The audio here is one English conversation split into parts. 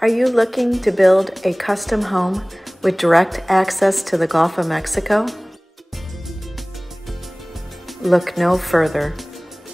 Are you looking to build a custom home with direct access to the Gulf of Mexico? Look no further.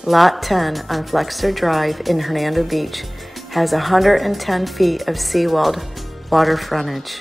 Lot 10 on Flexer Drive in Hernando Beach has 110 feet of seawalled water frontage.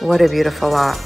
What a beautiful lot.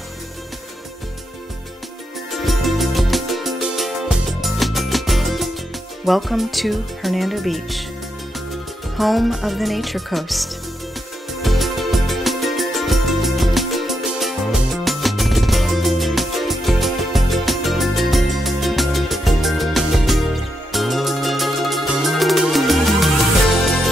Welcome to Hernando Beach, home of the Nature Coast.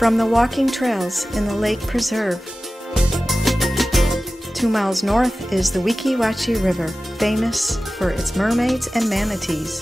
From the walking trails in the Lake Preserve, two miles north is the Weeki Wachee River, famous for its mermaids and manatees.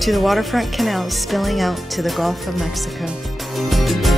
to the waterfront canals spilling out to the Gulf of Mexico. Música